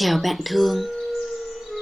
Chào bạn thương.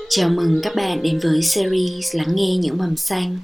Chào mừng các bạn đến với series Lắng nghe những mầm xanh.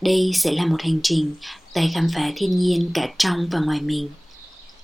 Đây sẽ là một hành trình tay khám phá thiên nhiên cả trong và ngoài mình.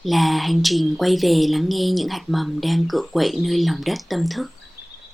Là hành trình quay về lắng nghe những hạt mầm đang cựa quậy nơi lòng đất tâm thức,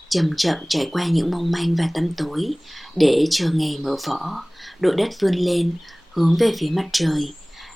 Chậm chậm trải qua những mong manh và tăm tối Để chờ ngày mở vỏ Đội đất vươn lên, hướng về phía mặt trời.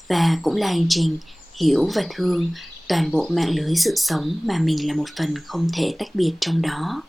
Và cũng là hành trình hiểu và thương toàn bộ mạng lưới sự sống mà mình là một phần không thể tách biệt trong đó.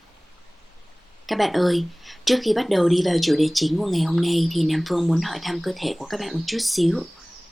Các bạn ơi, trước khi bắt đầu đi vào chủ đề chính của ngày hôm nay thì nam phương muốn hỏi thăm cơ thể của các bạn một chút xíu.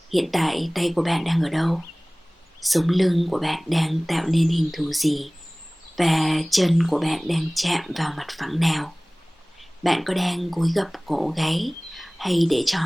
Hiện tại, tay của bạn đang ở đâu? Sống lưng của bạn đang tạo nên hình thù gì? Và chân của bạn đang chạm vào mặt phẳng nào? Bạn có đang cúi gập cổ gáy hay để cho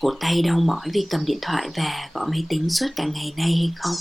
cổ tay đau mỏi vì cầm điện thoại và gõ máy tính suốt cả ngày nay hay không?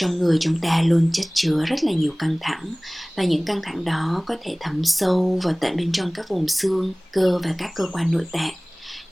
Trong người chúng ta luôn chất chứa rất là nhiều căng thẳng. Và những căng thẳng đó có thể thấm sâu vào tận bên trong các vùng xương, cơ và các cơ quan nội tạng.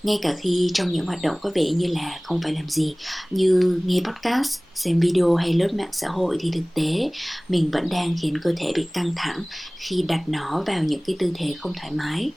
Ngay cả khi trong những hoạt động có vẻ như là không phải làm gì, như nghe podcast, xem video hay lướt mạng xã hội thì thực tế, mình vẫn đang khiến cơ thể bị căng thẳng khi đặt nó vào những cái tư thế không thoải mái.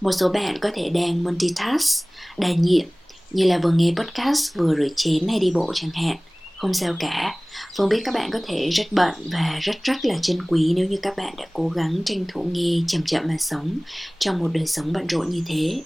Một số bạn có thể đang multitask, đa nhiệm, như là vừa nghe podcast, vừa rửa chén hay đi bộ chẳng hạn không sao cả Phương biết các bạn có thể rất bận và rất rất là chân quý nếu như các bạn đã cố gắng tranh thủ nghe chậm chậm mà sống trong một đời sống bận rộn như thế.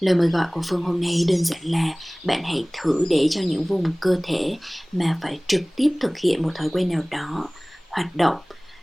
Lời mời gọi của Phương hôm nay đơn giản là bạn hãy thử để cho những vùng cơ thể mà phải trực tiếp thực hiện một thói quen nào đó hoạt động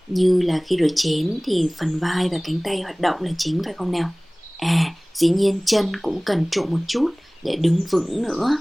như là khi rửa chén thì phần vai và cánh tay hoạt động là chính phải không nào? À, dĩ nhiên chân cũng cần trụ một chút để đứng vững nữa.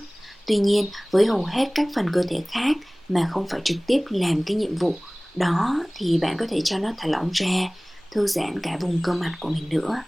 Tuy nhiên, với hầu hết các phần cơ thể khác mà không phải trực tiếp làm cái nhiệm vụ đó thì bạn có thể cho nó thả lỏng ra thư giãn cả vùng cơ mặt của mình nữa.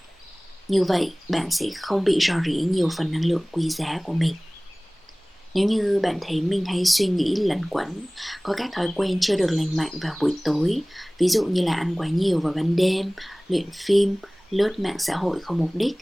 Như vậy bạn sẽ không bị rò rỉ nhiều phần năng lượng quý giá của mình. Nếu như bạn thấy mình hay suy nghĩ lẩn quẩn có các thói quen chưa được lành mạnh vào buổi tối ví dụ như là ăn quá nhiều vào ban đêm luyện phim lướt mạng xã hội không mục đích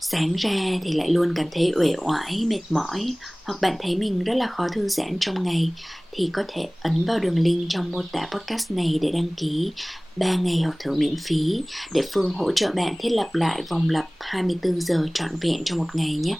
sáng ra thì lại luôn cảm thấy uể oải, mệt mỏi, hoặc bạn thấy mình rất là khó thư giãn trong ngày, thì có thể ấn vào đường link trong mô tả podcast này để đăng ký 3 ngày học thử miễn phí để Phương hỗ trợ bạn thiết lập lại vòng lặp 24 giờ trọn vẹn trong một ngày nhé.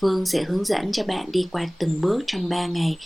Phương sẽ hướng dẫn cho bạn đi qua từng bước trong 3 ngày,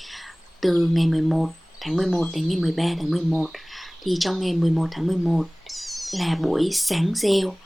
từ ngày 11 tháng 11 đến ngày 13 tháng 11 thì trong ngày 11 tháng 11 là buổi sáng gieo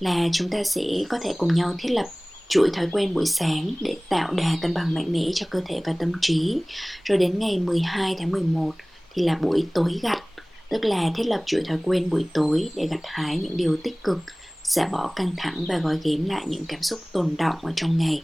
là chúng ta sẽ có thể cùng nhau thiết lập chuỗi thói quen buổi sáng để tạo đà cân bằng mạnh mẽ cho cơ thể và tâm trí. Rồi đến ngày 12 tháng 11 thì là buổi tối gặt, tức là thiết lập chuỗi thói quen buổi tối để gặt hái những điều tích cực, xả bỏ căng thẳng và gói ghém lại những cảm xúc tồn động ở trong ngày.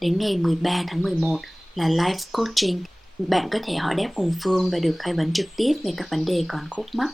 Đến ngày 13 tháng 11 là life coaching. Bạn có thể hỏi đáp cùng Phương và được khai vấn trực tiếp về các vấn đề còn khúc mắc.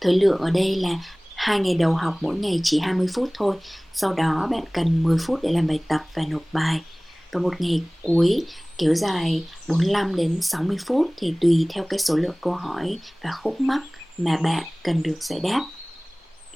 Thời lượng ở đây là hai ngày đầu học mỗi ngày chỉ 20 phút thôi sau đó bạn cần 10 phút để làm bài tập và nộp bài và một ngày cuối, kéo dài 45 đến 60 phút thì tùy theo cái số lượng câu hỏi và khúc mắc mà bạn cần được giải đáp.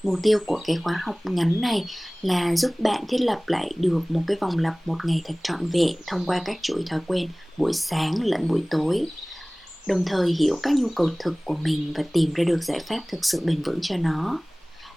Mục tiêu của cái khóa học ngắn này là giúp bạn thiết lập lại được một cái vòng lặp một ngày thật trọn vẹn thông qua các chuỗi thói quen buổi sáng lẫn buổi tối. Đồng thời hiểu các nhu cầu thực của mình và tìm ra được giải pháp thực sự bền vững cho nó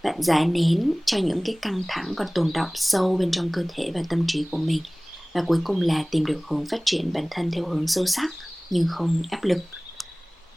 bạn giải nén cho những cái căng thẳng còn tồn động sâu bên trong cơ thể và tâm trí của mình và cuối cùng là tìm được hướng phát triển bản thân theo hướng sâu sắc, nhưng không áp lực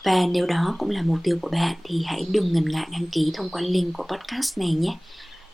và nếu đó cũng là mục tiêu của bạn, thì hãy đừng ngần ngại đăng ký thông qua link của podcast này nhé.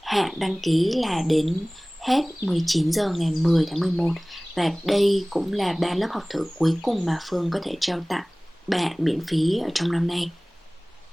Hạn đăng ký là đến hết 19 giờ ngày 10 tháng 11 và đây cũng là ba lớp học thử cuối cùng mà Phương có thể trao tặng bạn miễn phí ở trong năm nay.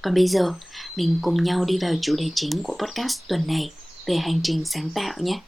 Còn bây giờ, mình cùng nhau đi vào chủ đề chính của podcast tuần này về hành trình sáng tạo nhé.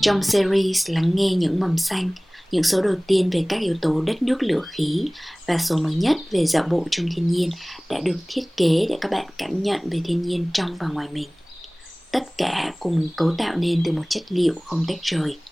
Trong series Lắng nghe những mầm xanh, những số đầu tiên về các yếu tố đất nước lửa khí và số mới nhất về dạo bộ trong thiên nhiên đã được thiết kế để các bạn cảm nhận về thiên nhiên trong và ngoài mình. Tất cả cùng cấu tạo nên từ một chất liệu không tách rời –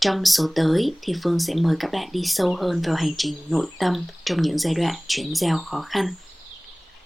trong số tới thì Phương sẽ mời các bạn đi sâu hơn vào hành trình nội tâm trong những giai đoạn chuyển giao khó khăn.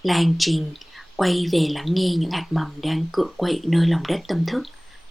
Là hành trình quay về lắng nghe những hạt mầm đang cựa quậy nơi lòng đất tâm thức,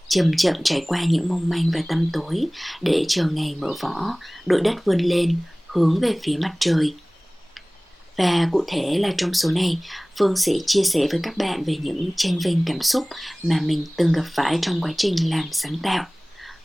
chậm chậm trải qua những mong manh và tâm tối để chờ ngày mở vỏ, đội đất vươn lên, hướng về phía mặt trời. Và cụ thể là trong số này, Phương sẽ chia sẻ với các bạn về những tranh vinh cảm xúc mà mình từng gặp phải trong quá trình làm sáng tạo.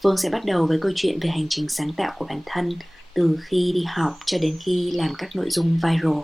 Phương sẽ bắt đầu với câu chuyện về hành trình sáng tạo của bản thân từ khi đi học cho đến khi làm các nội dung viral.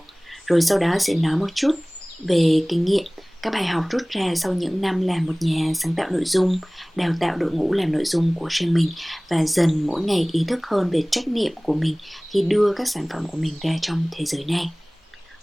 Rồi sau đó sẽ nói một chút về kinh nghiệm các bài học rút ra sau những năm làm một nhà sáng tạo nội dung, đào tạo đội ngũ làm nội dung của riêng mình và dần mỗi ngày ý thức hơn về trách nhiệm của mình khi đưa các sản phẩm của mình ra trong thế giới này.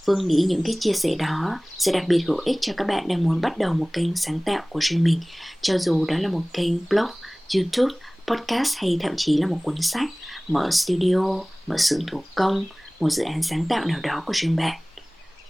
Phương nghĩ những cái chia sẻ đó sẽ đặc biệt hữu ích cho các bạn đang muốn bắt đầu một kênh sáng tạo của riêng mình, cho dù đó là một kênh blog, YouTube, podcast hay thậm chí là một cuốn sách, mở studio, mở xưởng thủ công, một dự án sáng tạo nào đó của riêng bạn.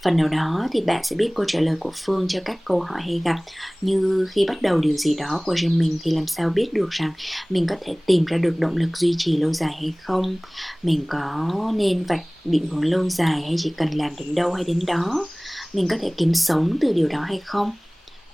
Phần nào đó thì bạn sẽ biết câu trả lời của phương cho các câu hỏi hay gặp. Như khi bắt đầu điều gì đó của riêng mình thì làm sao biết được rằng mình có thể tìm ra được động lực duy trì lâu dài hay không? Mình có nên vạch định hướng lâu dài hay chỉ cần làm đến đâu hay đến đó? Mình có thể kiếm sống từ điều đó hay không?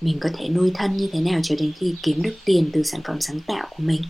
Mình có thể nuôi thân như thế nào cho đến khi kiếm được tiền từ sản phẩm sáng tạo của mình?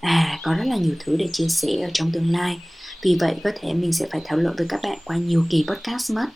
À có rất là nhiều thứ để chia sẻ ở trong tương lai. Vì vậy có thể mình sẽ phải thảo luận với các bạn qua nhiều kỳ podcast mất.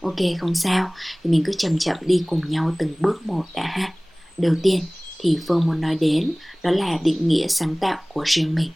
Ok, không sao. Thì mình cứ chậm chậm đi cùng nhau từng bước một đã ha. Đầu tiên thì phương muốn nói đến đó là định nghĩa sáng tạo của riêng mình.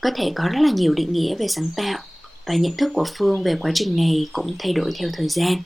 Có thể có rất là nhiều định nghĩa về sáng tạo và nhận thức của phương về quá trình này cũng thay đổi theo thời gian.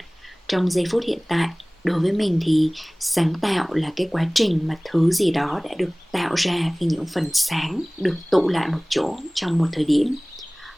Trong giây phút hiện tại đối với mình thì sáng tạo là cái quá trình mà thứ gì đó đã được tạo ra khi những phần sáng được tụ lại một chỗ trong một thời điểm.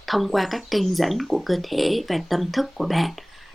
Thông qua các kênh dẫn của cơ thể và tâm thức của bạn,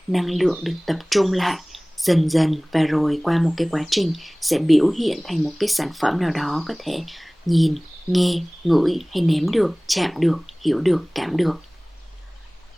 năng lượng được tập trung lại dần dần và rồi qua một cái quá trình sẽ biểu hiện thành một cái sản phẩm nào đó có thể nhìn, nghe, ngửi hay nếm được, chạm được, hiểu được, cảm được.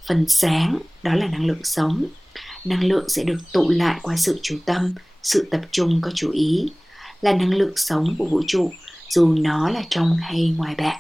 Phần sáng, đó là năng lượng sống năng lượng sẽ được tụ lại qua sự chú tâm, sự tập trung có chú ý, là năng lượng sống của vũ trụ, dù nó là trong hay ngoài bạn.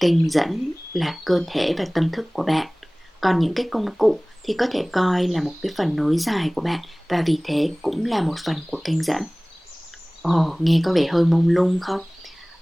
Kênh dẫn là cơ thể và tâm thức của bạn. Còn những cái công cụ thì có thể coi là một cái phần nối dài của bạn và vì thế cũng là một phần của kênh dẫn. Ồ, nghe có vẻ hơi mông lung không?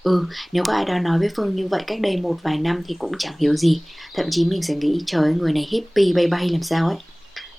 Ừ nếu có ai đó nói với phương như vậy cách đây một vài năm thì cũng chẳng hiểu gì. Thậm chí mình sẽ nghĩ, trời người này hippie bay bay làm sao ấy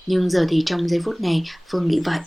nhưng giờ thì trong giây phút này, phương nghĩ vậy.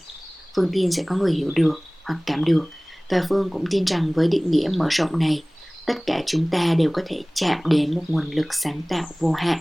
Phương tin sẽ có người hiểu được hoặc cảm được. Và phương cũng tin rằng với định nghĩa mở rộng này, tất cả chúng ta đều có thể chạm đến một nguồn lực sáng tạo vô hạn.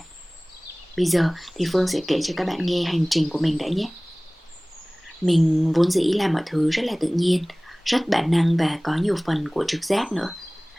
Bây giờ thì phương sẽ kể cho các bạn nghe hành trình của mình đã nhé. Mình vốn dĩ làm mọi thứ rất là tự nhiên, rất bản năng và có nhiều phần của trực giác nữa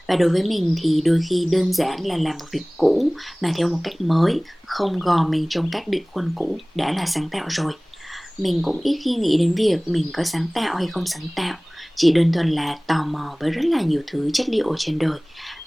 và đối với mình thì đôi khi đơn giản là làm một việc cũ mà theo một cách mới không gò mình trong các định khuôn cũ đã là sáng tạo rồi. Mình cũng ít khi nghĩ đến việc mình có sáng tạo hay không sáng tạo chỉ đơn thuần là tò mò với rất là nhiều thứ chất liệu ở trên đời.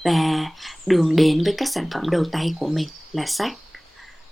Và đường đến với các sản phẩm đầu tay của mình là sách.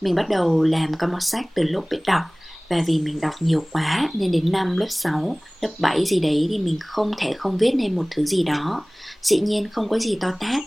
Mình bắt đầu làm con món sách từ lúc biết đọc và vì mình đọc nhiều quá nên đến năm lớp 6, lớp 7 gì đấy thì mình không thể không viết nên một thứ gì đó. Dĩ nhiên không có gì to tát,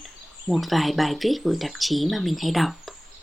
một vài bài viết gửi tạp chí mà mình hay đọc,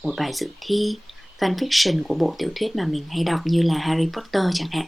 một bài dự thi, fan fiction của bộ tiểu thuyết mà mình hay đọc như là Harry Potter chẳng hạn.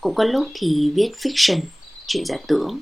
Cũng có lúc thì viết fiction, chuyện giả tưởng.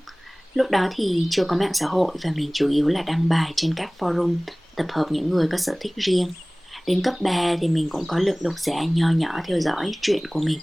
Lúc đó thì chưa có mạng xã hội và mình chủ yếu là đăng bài trên các forum tập hợp những người có sở thích riêng. Đến cấp 3 thì mình cũng có lượng độc giả nho nhỏ theo dõi chuyện của mình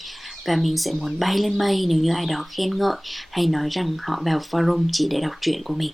và mình sẽ muốn bay lên mây nếu như ai đó khen ngợi hay nói rằng họ vào forum chỉ để đọc truyện của mình.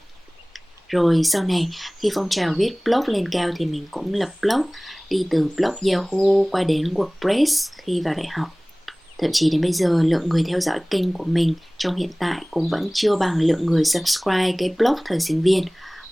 Rồi sau này khi phong trào viết blog lên cao thì mình cũng lập blog đi từ blog Yahoo qua đến WordPress khi vào đại học. Thậm chí đến bây giờ lượng người theo dõi kênh của mình trong hiện tại cũng vẫn chưa bằng lượng người subscribe cái blog thời sinh viên,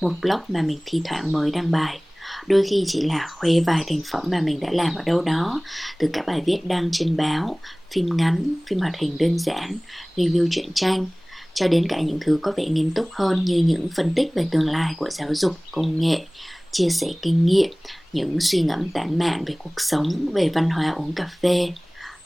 một blog mà mình thi thoảng mới đăng bài. Đôi khi chỉ là khoe vài thành phẩm mà mình đã làm ở đâu đó, từ các bài viết đăng trên báo, phim ngắn, phim hoạt hình đơn giản, review truyện tranh, cho đến cả những thứ có vẻ nghiêm túc hơn như những phân tích về tương lai của giáo dục, công nghệ, chia sẻ kinh nghiệm, những suy ngẫm tản mạn về cuộc sống, về văn hóa uống cà phê.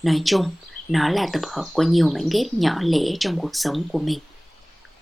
Nói chung, nó là tập hợp của nhiều mảnh ghép nhỏ lẻ trong cuộc sống của mình.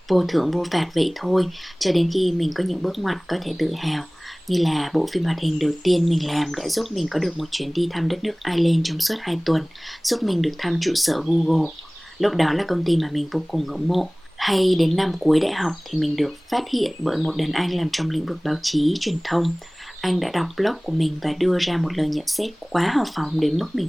Vô thưởng vô phạt vậy thôi, cho đến khi mình có những bước ngoặt có thể tự hào, như là bộ phim hoạt hình đầu tiên mình làm đã giúp mình có được một chuyến đi thăm đất nước Ireland trong suốt 2 tuần, giúp mình được thăm trụ sở Google. Lúc đó là công ty mà mình vô cùng ngưỡng mộ. Hay đến năm cuối đại học thì mình được phát hiện bởi một đàn anh làm trong lĩnh vực báo chí, truyền thông. Anh đã đọc blog của mình và đưa ra một lời nhận xét quá hào phóng đến mức mình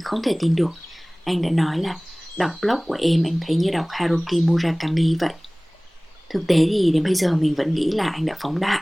không thể tin được. Anh đã nói là, đọc blog của em, anh thấy như đọc Haruki Murakami vậy. Thực tế thì đến bây giờ mình vẫn nghĩ là anh đã phóng đại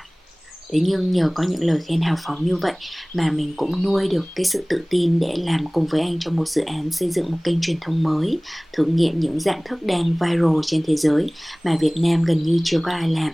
thế nhưng nhờ có những lời khen hào phóng như vậy mà mình cũng nuôi được cái sự tự tin để làm cùng với anh trong một dự án xây dựng một kênh truyền thông mới, thử nghiệm những dạng thức đang viral trên thế giới mà Việt Nam gần như chưa có ai làm.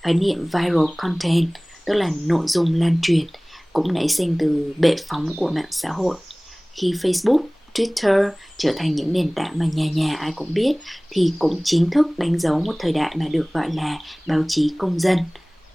Khái niệm viral content, tức là nội dung lan truyền, cũng nảy sinh từ bệ phóng của mạng xã hội. Khi Facebook, Twitter trở thành những nền tảng mà nhà nhà ai cũng biết, thì cũng chính thức đánh dấu một thời đại mà được gọi là báo chí công dân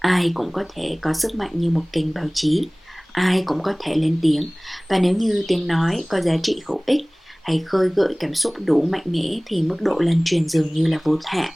ai cũng có thể có sức mạnh như một kênh báo chí. Ai cũng có thể lên tiếng. Và nếu như tiếng nói có giá trị hữu ích hay khơi gợi cảm xúc đủ mạnh mẽ thì mức độ lan truyền dường như là vô hạn.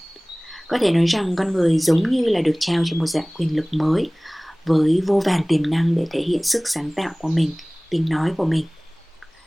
Có thể nói rằng con người giống như là được trao cho một dạng quyền lực mới với vô vàn tiềm năng để thể hiện sức sáng tạo của mình, tiếng nói của mình.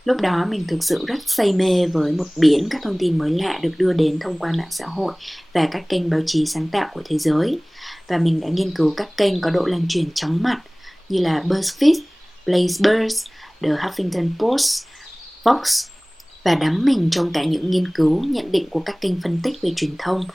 Lúc đó mình thực sự rất say mê với một biển các thông tin mới lạ được đưa đến thông qua mạng xã hội và các kênh báo chí sáng tạo của thế giới và mình đã nghiên cứu các kênh có độ lan truyền chóng mặt như là BuzzFeed, Blazebirds, The Huffington Post, Fox và đắm mình trong cả những nghiên cứu, nhận định của các kênh phân tích về truyền thông,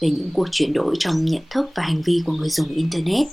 về những cuộc chuyển đổi trong nhận thức và hành vi của người dùng Internet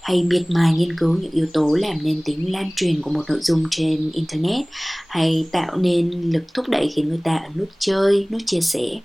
hay miệt mài nghiên cứu những yếu tố làm nên tính lan truyền của một nội dung trên Internet hay tạo nên lực thúc đẩy khiến người ta ấn nút chơi, nút chia sẻ.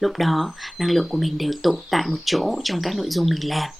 Lúc đó, năng lượng của mình đều tụ tại một chỗ trong các nội dung mình làm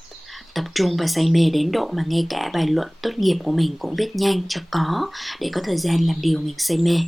tập trung và say mê đến độ mà ngay cả bài luận tốt nghiệp của mình cũng viết nhanh cho có để có thời gian làm điều mình say mê.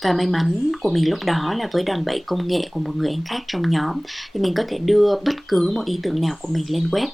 Và may mắn của mình lúc đó là với đòn bẩy công nghệ của một người anh khác trong nhóm thì mình có thể đưa bất cứ một ý tưởng nào của mình lên web.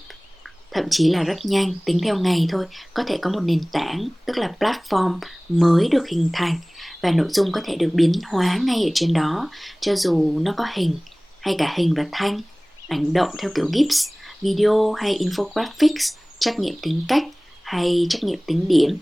Thậm chí là rất nhanh, tính theo ngày thôi, có thể có một nền tảng, tức là platform mới được hình thành và nội dung có thể được biến hóa ngay ở trên đó, cho dù nó có hình hay cả hình và thanh, ảnh động theo kiểu GIFs video hay infographics, trắc nghiệm tính cách hay trắc nghiệm tính điểm.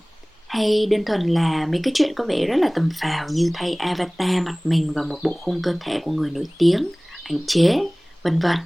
Hay đơn thuần là mấy cái chuyện có vẻ rất là tầm phào như thay avatar mặt mình vào một bộ khung cơ thể của người nổi tiếng, ảnh chế, vân vân.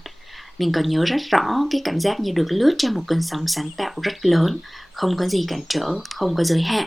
Mình còn nhớ rất rõ cái cảm giác như được lướt trên một cơn sóng sáng tạo rất lớn, không có gì cản trở, không có giới hạn.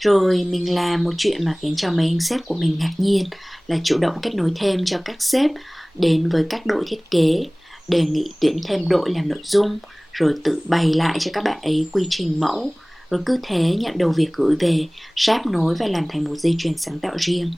Rồi mình làm một chuyện mà khiến cho mấy anh sếp của mình ngạc nhiên, là chủ động kết nối thêm cho các sếp đến với các đội thiết kế đề nghị tuyển thêm đội làm nội dung, rồi tự bày lại cho các bạn ấy quy trình mẫu. Rồi cứ thế nhận đầu việc gửi về, ráp nối và làm thành một dây chuyền sáng tạo riêng.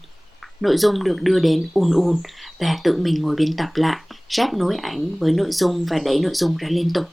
Nội dung được đưa đến ùn ùn và tự mình ngồi biên tập lại, ráp nối ảnh với nội dung và đẩy nội dung ra liên tục.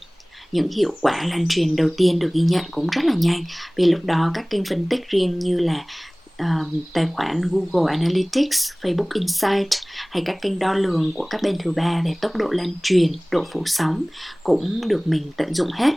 Những hiệu quả lan truyền đầu tiên được ghi nhận cũng rất là nhanh, vì lúc đó các kênh phân tích riêng như là uh, tài khoản Google Analytics, Facebook Insight hay các kênh đo lường của các bên thứ ba về tốc độ lan truyền, độ phủ sóng cũng được mình tận dụng hết.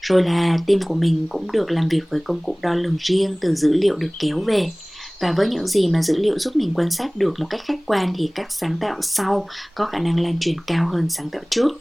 Rồi là team của mình cũng được làm việc với công cụ đo lường riêng từ dữ liệu được kéo về. Và với những gì mà dữ liệu giúp mình quan sát được một cách khách quan thì các sáng tạo sau có khả năng lan truyền cao hơn sáng tạo trước.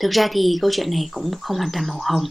Thực ra thì câu chuyện này cũng không hoàn toàn màu hồng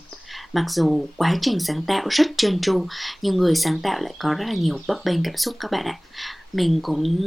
mặc dù quá trình sáng tạo rất trơn tru nhưng người sáng tạo lại có rất là nhiều bấp bênh cảm xúc các bạn ạ. Mình cũng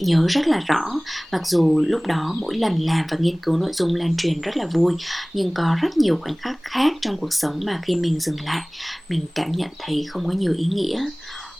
nhớ rất là rõ mặc dù lúc đó mỗi lần làm và nghiên cứu nội dung lan truyền rất là vui nhưng có rất nhiều khoảnh khắc khác trong cuộc sống mà khi mình dừng lại mình cảm nhận thấy không có nhiều ý nghĩa.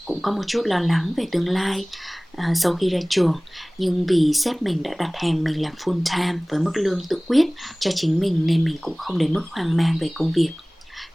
Cũng có một chút lo lắng về tương lai à, sau khi ra trường nhưng vì sếp mình đã đặt hàng mình làm full time với mức lương tự quyết cho chính mình nên mình cũng không đến mức hoang mang về công việc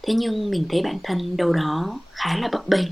thế nhưng mình thấy bản thân đâu đó khá là bấp bênh,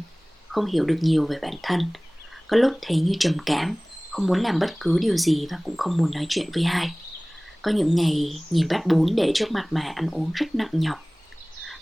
không hiểu được nhiều về bản thân. Có lúc thấy như trầm cảm, không muốn làm bất cứ điều gì và cũng không muốn nói chuyện với ai. Có những ngày nhìn bát bún để trước mặt mà ăn uống rất nặng nhọc.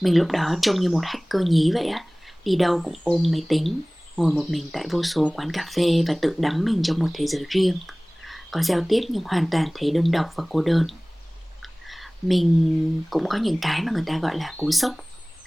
Mình lúc đó trông như một hacker nhí vậy á, đi đâu cũng ôm máy tính, ngồi một mình tại vô số quán cà phê và tự đắm mình trong một thế giới riêng. Có giao tiếp nhưng hoàn toàn thấy đơn độc và cô đơn. Mình cũng có những cái mà người ta gọi là cú sốc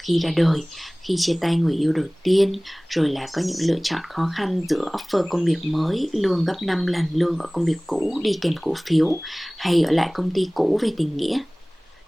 khi ra đời, khi chia tay người yêu đầu tiên, rồi là có những lựa chọn khó khăn giữa offer công việc mới, lương gấp 5 lần lương ở công việc cũ đi kèm cổ phiếu hay ở lại công ty cũ về tình nghĩa.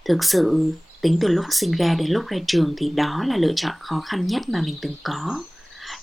Thực sự, tính từ lúc sinh ra đến lúc ra trường thì đó là lựa chọn khó khăn nhất mà mình từng có.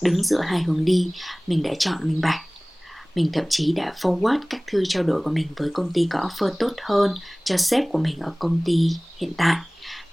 Đứng giữa hai hướng đi, mình đã chọn minh bạch. Mình thậm chí đã forward các thư trao đổi của mình với công ty có offer tốt hơn cho sếp của mình ở công ty hiện tại.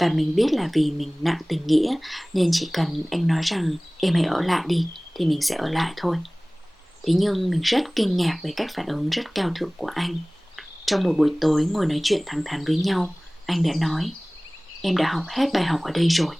Và mình biết là vì mình nặng tình nghĩa nên chỉ cần anh nói rằng em hãy ở lại đi thì mình sẽ ở lại thôi. Thế nhưng mình rất kinh ngạc về cách phản ứng rất cao thượng của anh. Trong một buổi tối ngồi nói chuyện thẳng thắn với nhau, anh đã nói Em đã học hết bài học ở đây rồi.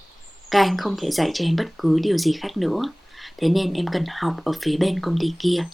Các anh không thể dạy cho em bất cứ điều gì khác nữa. Thế nên em cần học ở phía bên công ty kia.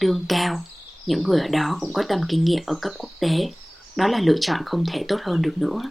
Lương cao, những người ở đó cũng có tầm kinh nghiệm ở cấp quốc tế. Đó là lựa chọn không thể tốt hơn được nữa.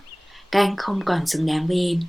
Các anh không còn xứng đáng với em.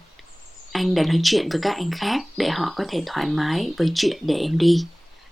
Anh đã nói chuyện với các anh khác để họ có thể thoải mái với chuyện để em đi.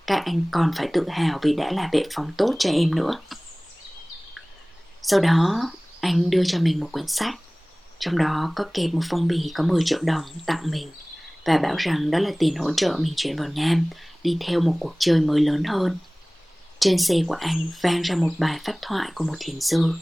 Các anh còn phải tự hào vì đã là bệ phóng tốt cho em nữa. Sau đó, anh đưa cho mình một quyển sách. Trong đó có kẹp một phong bì có 10 triệu đồng tặng mình và bảo rằng đó là tiền hỗ trợ mình chuyển vào Nam, đi theo một cuộc chơi mới lớn hơn. Trên xe của anh vang ra một bài pháp thoại của một thiền sư.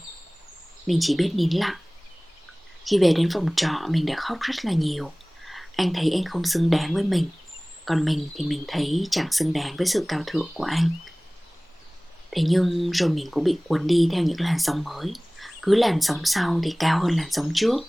Mình chỉ biết nín lặng. Khi về đến phòng trọ mình đã khóc rất là nhiều. Anh thấy anh không xứng đáng với mình, còn mình thì mình thấy chẳng xứng đáng với sự cao thượng của anh. Thế nhưng rồi mình cũng bị cuốn đi theo những làn sóng mới Cứ làn sóng sau thì cao hơn làn sóng trước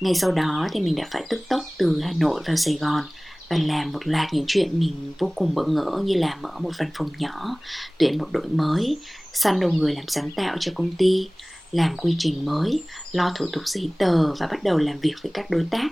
Ngay sau đó thì mình đã phải tức tốc từ Hà Nội vào Sài Gòn và làm một loạt những chuyện mình vô cùng bỡ ngỡ như là mở một văn phòng nhỏ, tuyển một đội mới, săn đầu người làm sáng tạo cho công ty, làm quy trình mới, lo thủ tục giấy tờ và bắt đầu làm việc với các đối tác.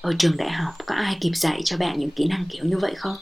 Ở trường đại học có ai kịp dạy cho bạn những kỹ năng kiểu như vậy không?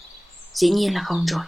Dĩ nhiên là không rồi.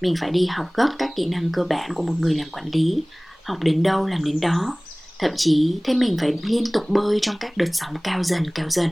Mình phải đi học gấp các kỹ năng cơ bản của một người làm quản lý học đến đâu làm đến đó. Thậm chí thế mình phải liên tục bơi trong các đợt sóng cao dần cao dần.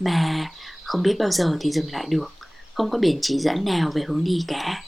Mà không biết bao giờ thì dừng lại được không có biển chỉ dẫn nào về hướng đi cả.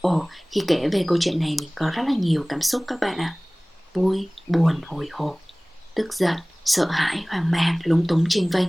Ồ khi kể về câu chuyện này mình có rất là nhiều cảm xúc các bạn ạ vui, buồn, hồi hộp, tức giận, sợ hãi, hoang mang, lúng túng, chênh vênh,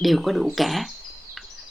đều có đủ cả.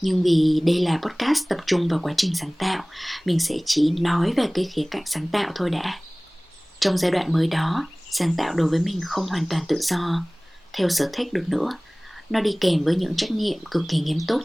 Nhưng vì đây là podcast tập trung vào quá trình sáng tạo, mình sẽ chỉ nói về cái khía cạnh sáng tạo thôi đã. Trong giai đoạn mới đó, sáng tạo đối với mình không hoàn toàn tự do. Theo sở thích được nữa, nó đi kèm với những trách nhiệm cực kỳ nghiêm túc,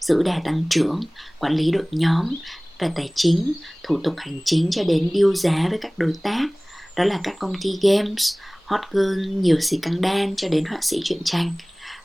giữ đà tăng trưởng, quản lý đội nhóm và tài chính, thủ tục hành chính cho đến điêu giá với các đối tác đó là các công ty games hot girl nhiều xì căng đan cho đến họa sĩ truyện tranh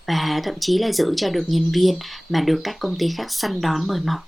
và thậm chí là giữ cho được nhân viên mà được các công ty khác săn đón mời mọc.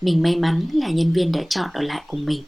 Mình may mắn là nhân viên đã chọn ở lại cùng mình,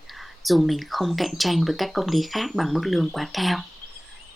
dù mình không cạnh tranh với các công ty khác bằng mức lương quá cao.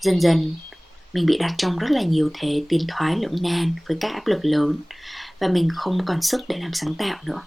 Dần dần, mình bị đặt trong rất là nhiều thế tiến thoái lưỡng nan với các áp lực lớn và mình không còn sức để làm sáng tạo nữa.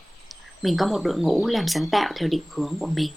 Mình có một đội ngũ làm sáng tạo theo định hướng của mình,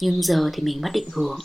nhưng giờ thì mình mất định hướng.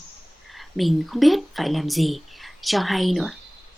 Mình không biết phải làm gì cho hay nữa.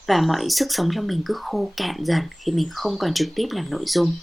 Và mọi sức sống trong mình cứ khô cạn dần khi mình không còn trực tiếp làm nội dung.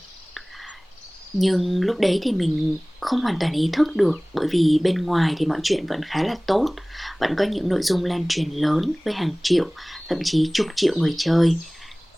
Nhưng lúc đấy thì mình không hoàn toàn ý thức được, bởi vì bên ngoài thì mọi chuyện vẫn khá là tốt. Vẫn có những nội dung lan truyền lớn với hàng triệu, thậm chí chục triệu người chơi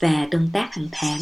và tương tác hàng tháng.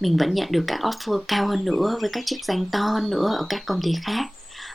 Mình vẫn nhận được các offer cao hơn nữa với các chức danh to hơn nữa ở các công ty khác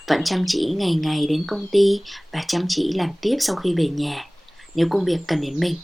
vẫn chăm chỉ ngày ngày đến công ty và chăm chỉ làm tiếp sau khi về nhà, nếu công việc cần đến mình.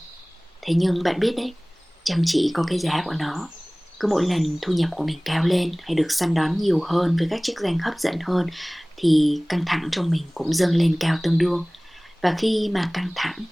Thế nhưng bạn biết đấy, chăm chỉ có cái giá của nó. Cứ mỗi lần thu nhập của mình cao lên hay được săn đón nhiều hơn với các chức danh hấp dẫn hơn, thì căng thẳng trong mình cũng dâng lên cao tương đương. Và khi mà căng thẳng,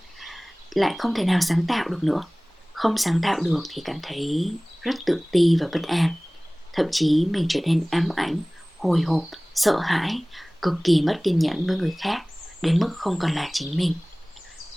lại không thể nào sáng tạo được nữa. Không sáng tạo được thì cảm thấy rất tự ti và bất an. Thậm chí mình trở nên ám ảnh, hồi hộp, sợ hãi cực kỳ mất kiên nhẫn với người khác đến mức không còn là chính mình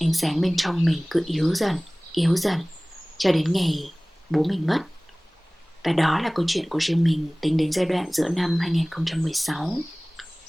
ánh sáng bên trong mình cứ yếu dần yếu dần cho đến ngày bố mình mất. Và đó là câu chuyện của riêng mình tính đến giai đoạn giữa năm 2016.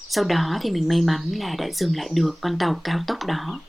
Sau đó thì mình may mắn là đã dừng lại được con tàu cao tốc đó.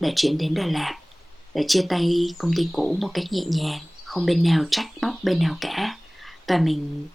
Đã chuyển đến Đà Lạt, đã chia tay công ty cũ một cách nhẹ nhàng, không bên nào trách móc bên nào cả. Và mình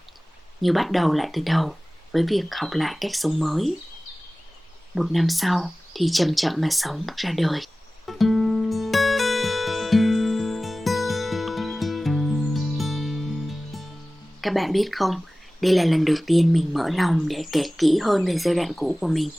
như bắt đầu lại từ đầu với việc học lại cách sống mới. Một năm sau thì chậm chậm mà sống ra đời. Các bạn biết không, đây là lần đầu tiên mình mở lòng để kể kỹ hơn về giai đoạn cũ của mình.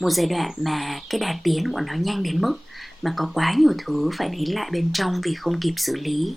Một giai đoạn mà cái đà tiến của nó nhanh đến mức mà có quá nhiều thứ phải nén lại bên trong vì không kịp xử lý.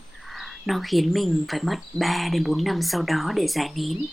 Nó khiến mình phải mất 3 đến 4 năm sau đó để giải nén,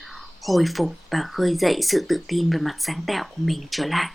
hồi phục và khơi dậy sự tự tin về mặt sáng tạo của mình trở lại.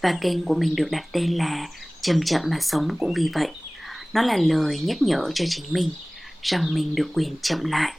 Và kênh của mình được đặt tên là Chậm chậm mà sống cũng vì vậy. Nó là lời nhắc nhở cho chính mình rằng mình được quyền chậm lại,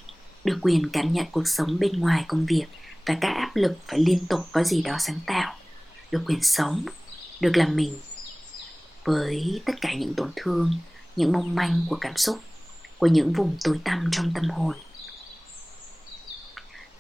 được quyền cảm nhận cuộc sống bên ngoài công việc và các áp lực phải liên tục có gì đó sáng tạo, được quyền sống, được làm mình với tất cả những tổn thương, những mong manh của cảm xúc, của những vùng tối tăm trong tâm hồn.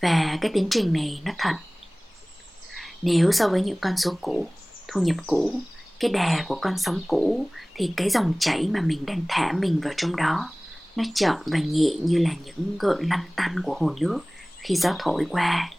Và cái tiến trình này nó thật. Nếu so với những con số cũ, thu nhập cũ, cái đà của con sóng cũ thì cái dòng chảy mà mình đang thả mình vào trong đó nó chậm và nhẹ như là những gợn lăn tăn của hồ nước khi gió thổi qua.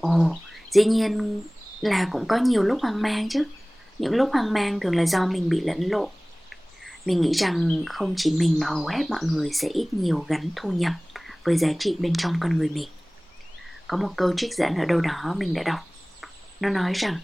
Ồ, dĩ nhiên là cũng có nhiều lúc hoang mang chứ. Những lúc hoang mang thường là do mình bị lẫn lộn. Mình nghĩ rằng không chỉ mình mà hầu hết mọi người sẽ ít nhiều gắn thu nhập với giá trị bên trong con người mình. Có một câu trích dẫn ở đâu đó mình đã đọc. Nó nói rằng,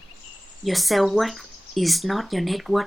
Your self-worth is not your net worth.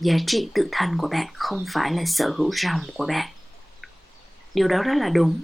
Giá trị tự thân của bạn không phải là sở hữu ròng của bạn. Điều đó rất là đúng,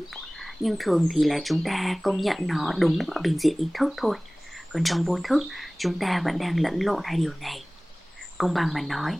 nhưng thường thì là chúng ta công nhận nó đúng ở bình diện ý thức thôi. Còn trong vô thức, chúng ta vẫn đang lẫn lộn hai điều này. Công bằng mà nói,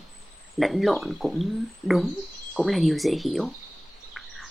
lẫn lộn cũng đúng, cũng là điều dễ hiểu.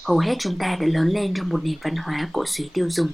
Hầu hết chúng ta đã lớn lên trong một nền văn hóa cổ suý tiêu dùng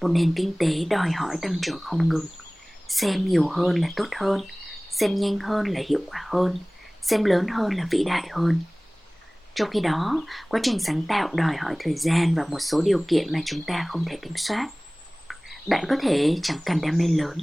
một nền kinh tế đòi hỏi tăng trưởng không ngừng. Xem nhiều hơn là tốt hơn, xem nhanh hơn là hiệu quả hơn, xem lớn hơn là vĩ đại hơn. Trong khi đó, quá trình sáng tạo đòi hỏi thời gian và một số điều kiện mà chúng ta không thể kiểm soát. Bạn có thể chẳng cần đam mê lớn,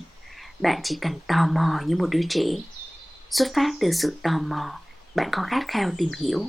bạn chỉ cần tò mò như một đứa trẻ. Xuất phát từ sự tò mò, bạn có khát khao tìm hiểu.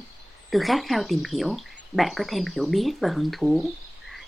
Từ khát khao tìm hiểu, bạn có thêm hiểu biết và hứng thú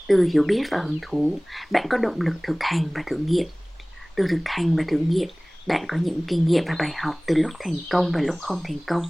từ hiểu biết và hứng thú, bạn có động lực thực hành và thử nghiệm. Từ thực hành và thử nghiệm, bạn có những kinh nghiệm và bài học từ lúc thành công và lúc không thành công.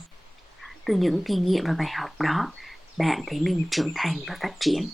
Từ những kinh nghiệm và bài học đó, bạn thấy mình trưởng thành và phát triển.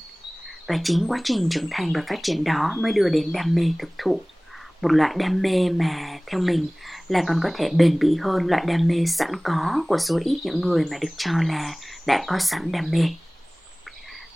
Và chính quá trình trưởng thành và phát triển đó mới đưa đến đam mê thực thụ. Một loại đam mê mà, theo mình, là còn có thể bền bỉ hơn loại đam mê sẵn có của số ít những người mà được cho là đã có sẵn đam mê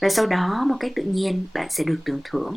và sau đó một cách tự nhiên, bạn sẽ được tưởng thưởng.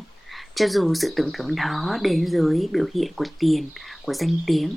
Cho dù sự tưởng thưởng đó đến dưới biểu hiện của tiền, của danh tiếng,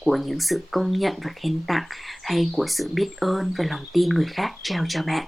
của những sự công nhận và khen tặng, hay của sự biết ơn và lòng tin người khác trao cho bạn,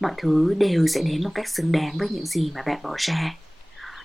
mọi thứ đều sẽ đến một cách xứng đáng với những gì mà bạn bỏ ra.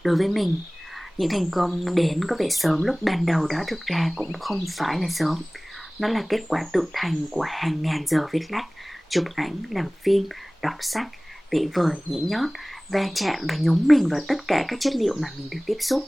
Đối với mình, những thành công đến có vẻ sớm lúc ban đầu đó thực ra cũng không phải là sớm. Nó là kết quả tự thành của hàng ngàn giờ viết lách, chụp ảnh, làm phim, đọc sách vẽ vời nhĩ nhót, va chạm và nhúng mình vào tất cả các chất liệu mà mình được tiếp xúc.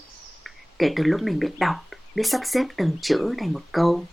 Kể từ lúc mình biết đọc, biết sắp xếp từng chữ thành một câu.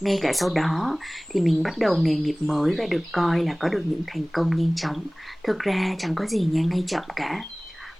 Ngay cả sau đó thì mình bắt đầu nghề nghiệp mới và được coi là có được những thành công nhanh chóng. Thực ra chẳng có gì nhanh hay chậm cả.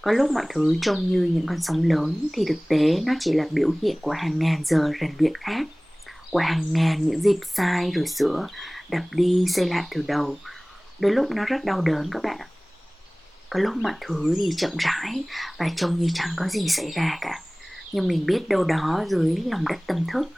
Có lúc mọi thứ trông như những con sóng lớn thì thực tế nó chỉ là biểu hiện của hàng ngàn giờ rèn luyện khác, của hàng ngàn những dịp sai rồi sửa, đập đi xây lại từ đầu. Đôi lúc nó rất đau đớn các bạn ạ có lúc mọi thứ thì chậm rãi và trông như chẳng có gì xảy ra cả. Nhưng mình biết đâu đó dưới lòng đất tâm thức,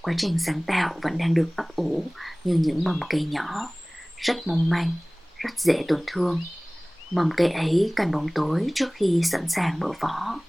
quá trình sáng tạo vẫn đang được ấp ủ như những mầm cây nhỏ. Rất mong manh, rất dễ tổn thương. Mầm cây ấy cần bóng tối trước khi sẵn sàng mở vỏ.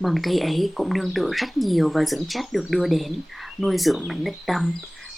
Mầm cây ấy cũng nương tựa rất nhiều vào dưỡng chất được đưa đến, nuôi dưỡng mảnh đất tâm,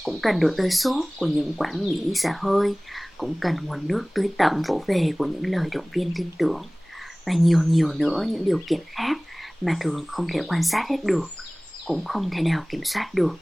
cũng cần độ tơi xốp của những quãng nghỉ xả hơi cũng cần nguồn nước tưới tẩm vỗ về của những lời động viên tin tưởng. Và nhiều nhiều nữa những điều kiện khác mà thường không thể quan sát hết được, cũng không thể nào kiểm soát được.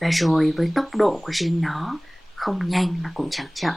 Và rồi với tốc độ của riêng nó, không nhanh mà cũng chẳng chậm.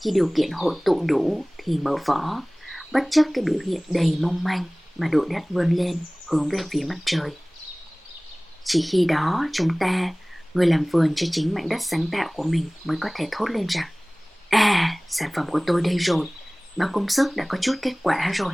Khi điều kiện hội tụ đủ thì mở vỏ, bất chấp cái biểu hiện đầy mong manh mà đội đất vươn lên hướng về phía mặt trời. Chỉ khi đó chúng ta, người làm vườn cho chính mảnh đất sáng tạo của mình mới có thể thốt lên rằng à sản phẩm của tôi đây rồi. Báo công sức đã có chút kết quả rồi.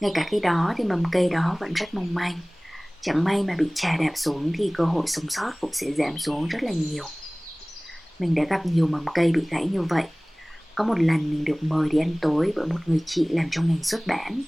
Ngay cả khi đó thì mầm cây đó vẫn rất mong manh. Chẳng may mà bị trà đạp xuống thì cơ hội sống sót cũng sẽ giảm xuống rất là nhiều. Mình đã gặp nhiều mầm cây bị gãy như vậy. Có một lần mình được mời đi ăn tối với một người chị làm trong ngành xuất bản.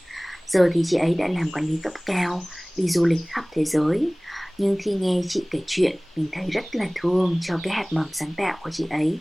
Giờ thì chị ấy đã làm quản lý cấp cao, đi du lịch khắp thế giới. Nhưng khi nghe chị kể chuyện, mình thấy rất là thương cho cái hạt mầm sáng tạo của chị ấy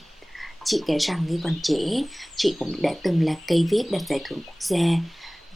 chị kể rằng khi còn trẻ chị cũng đã từng là cây viết đạt giải thưởng quốc gia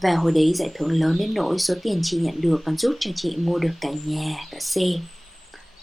và hồi đấy giải thưởng lớn đến nỗi số tiền chị nhận được còn giúp cho chị mua được cả nhà, cả xe.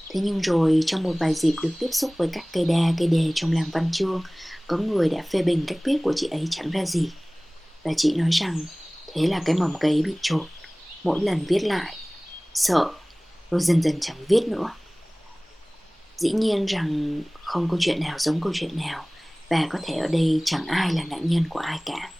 Thế nhưng rồi trong một vài dịp được tiếp xúc với các cây đa cây đề trong làng văn chương, có người đã phê bình cách viết của chị ấy chẳng ra gì. Và chị nói rằng thế là cái mầm cây bị trột. Mỗi lần viết lại, sợ, rồi dần dần chẳng viết nữa. Dĩ nhiên rằng không câu chuyện nào giống câu chuyện nào và có thể ở đây chẳng ai là nạn nhân của ai cả.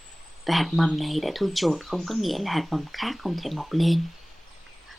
Và hạt mầm này đã thui chột không có nghĩa là hạt mầm khác không thể mọc lên.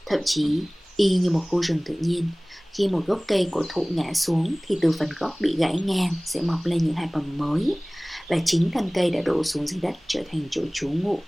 Thậm chí, y như một khu rừng tự nhiên, khi một gốc cây cổ thụ ngã xuống thì từ phần gốc bị gãy ngang sẽ mọc lên những hạt mầm mới và chính thân cây đã đổ xuống dưới đất trở thành chỗ trú ngụ,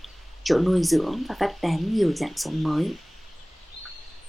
chỗ nuôi dưỡng và phát tán nhiều dạng sống mới.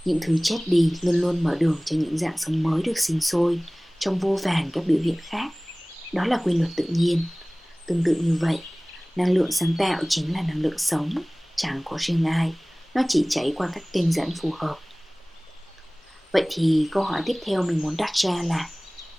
Những thứ chết đi luôn luôn mở đường cho những dạng sống mới được sinh sôi trong vô vàn các biểu hiện khác. Đó là quy luật tự nhiên. Tương tự như vậy, năng lượng sáng tạo chính là năng lượng sống, chẳng có riêng ai. Nó chỉ chảy qua các kênh dẫn phù hợp vậy thì câu hỏi tiếp theo mình muốn đặt ra là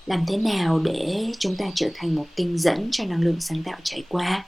làm thế nào để chúng ta trở thành một kênh dẫn cho năng lượng sáng tạo chảy qua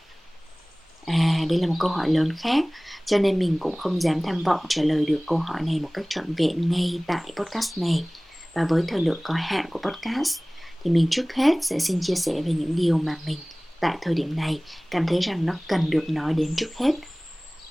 à đây là một câu hỏi lớn khác cho nên mình cũng không dám tham vọng trả lời được câu hỏi này một cách trọn vẹn ngay tại podcast này và với thời lượng có hạn của podcast thì mình trước hết sẽ xin chia sẻ về những điều mà mình tại thời điểm này cảm thấy rằng nó cần được nói đến trước hết.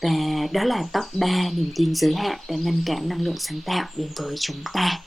Và đó là top 3 niềm tin giới hạn đã ngăn cản năng lượng sáng tạo đến với chúng ta.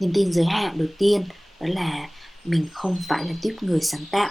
Niềm tin giới hạn đầu tiên đó là mình không phải là tiếp người sáng tạo.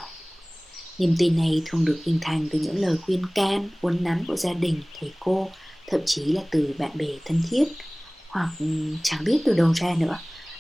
Niềm tin này thường được hình thành từ những lời khuyên can, uốn nắn của gia đình, thầy cô, thậm chí là từ bạn bè thân thiết, hoặc ừ, chẳng biết từ đâu ra nữa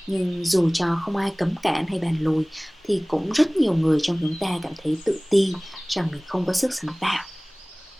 nhưng dù cho không ai cấm cản hay bàn lùi, thì cũng rất nhiều người trong chúng ta cảm thấy tự ti rằng mình không có sức sáng tạo.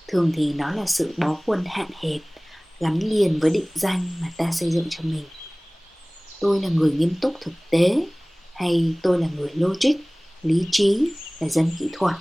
Thường thì nó là sự bó quân hạn hẹp, gắn liền với định danh mà ta xây dựng cho mình. Tôi là người nghiêm túc thực tế, hay tôi là người logic, lý trí là dân kỹ thuật,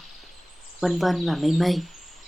vân vân và mây mây,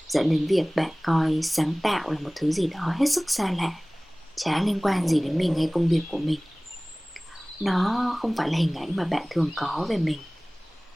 dẫn đến việc bạn coi sáng tạo là một thứ gì đó hết sức xa lạ, chả liên quan gì đến mình hay công việc của mình nó không phải là hình ảnh mà bạn thường có về mình.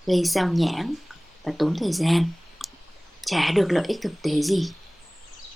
Gây sao nhãng và tốn thời gian. Chả được lợi ích thực tế gì.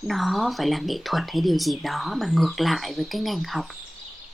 Nó phải là nghệ thuật hay điều gì đó mà ngược lại với cái ngành học,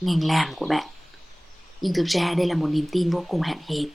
ngành làm của bạn. Nhưng thực ra đây là một niềm tin vô cùng hạn hẹp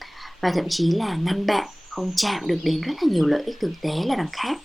và thậm chí là ngăn bạn không chạm được đến rất là nhiều lợi ích thực tế là đằng khác.